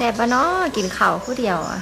ซ่บปะเนาะกินข้าวผู้เดียวอะ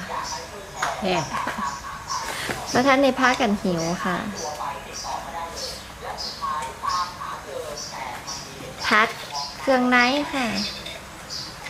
แซ่บแล้วท่านในพากันหิวค่ะพัดเครื่องในค่ะ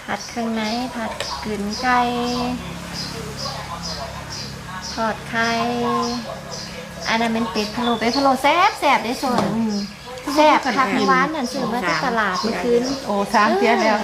ผัดเครื่องในผัดกลืนไก่ทอดไข่อันนั้นเป็นเป็ดพะโล้เป็ดพะโล้แซ่บแซ่บได้ส่วนแซ่บผักหวานนั่นซื้อมาจากตลาดเมื่อคืนโอ้สามเทียแล้ว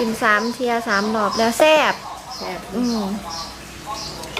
กินสามเทียสามรอบแล้วแซ่บ แซ่บอืม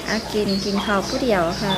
อากินกินข้าวผู้เดียวค่ะ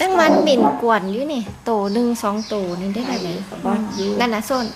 ตั้งมันบินกวนอยู่นี่โตหนึ่งสองโตนี่ได้ไหมนั่นนะส้น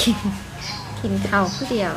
กินกินข้าวผู้เดียว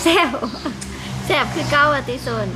แซ่บแซ่บคือเก้าอติโซน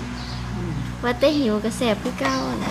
ว่าแต่หิวก็แสบคือเก้าอะนะ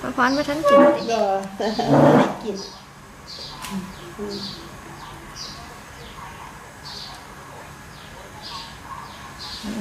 พอพรว่าท่านกินติก็ได้กิน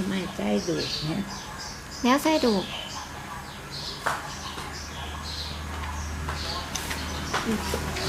ไม่ใจดูดเนี่ยแนวใส่ดูก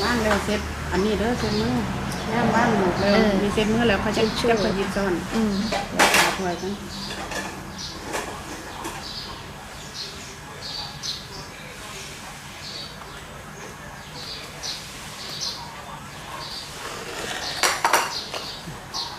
ว่างแล้วเซ็ตอันนี้เด้อเซ็ตมือ ย่ามว่างดูดแล้วมีเซ็ตมือแล้วเขาจะจะขยิบซ้อนอืมแล้วขาถวยกัน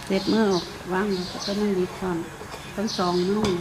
เซ็ตมือออกว่างแล้วก็ต้องยิบซ้อนทั้งสองมือ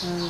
เออ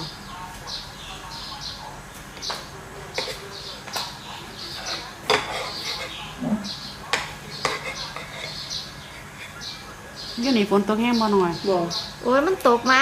อยู่นี่ฝนตกแห้งบ่หน่อยบ่โอ้ยมันตกมา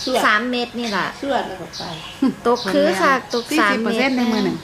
เชื่อสามเม็ดนี่แหละเชื่อแล้วก็ไปตกคือค่ะตกสี่สามสิบเปอร์เม็เซ็ดนต์ในมือหนึ่ง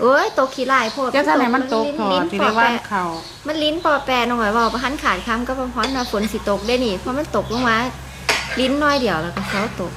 โอ้ยตกขี้ลายโพดเจ้าท่านไหนมันตกพอลิ้นที่ปอเรียกว่าแปะเขามันลิ้นปอแปรหน่อยว่าพันขาดคำก็พร้อมนะฝนสิตกได้นี่เพราะมันตกลงมาลิ้นน้อยเดียวแล้วก็เขาตก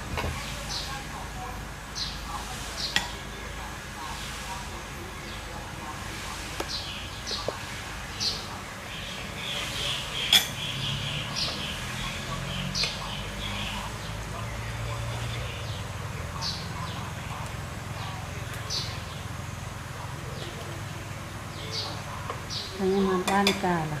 ทางงานบ้านกาล่ะ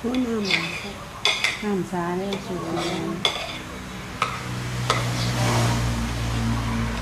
หัวหน้าหมันน้ำสาเนี่ยสูง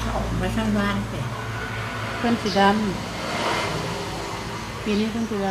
เขามาทางบ้านไปเพื่อนสีดำปีนี้เพื่อนสีด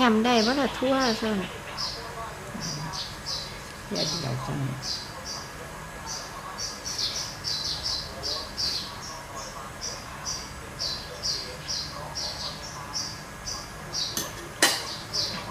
ยำได้ว่าละทั่วส่วนอย่าเดียวจัง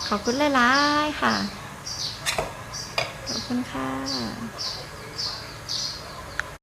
ขอบคุณหลายๆค่ะ ขอบคุณค่ะ